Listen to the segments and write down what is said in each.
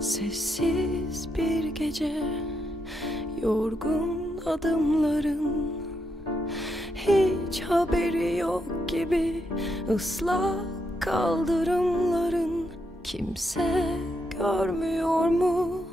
Sessiz bir gece Yorgun adımların Hiç haberi yok gibi ıslak kaldırımların Kimse görmüyor mu?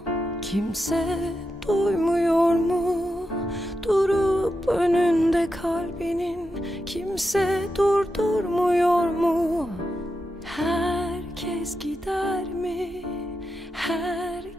Kimse duymuyor mu? Durup önünde kalbinin Kimse durdurmuyor mu? Herkes gider mi?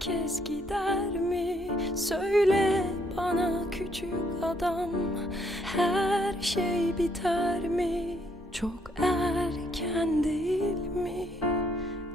Herkes gider mi? Söyle bana küçük adam Her şey biter mi? Çok erken değil mi?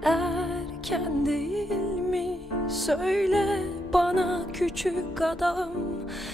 Erken değil mi? Söyle bana küçük adam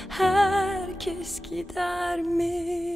Herkes gider mi?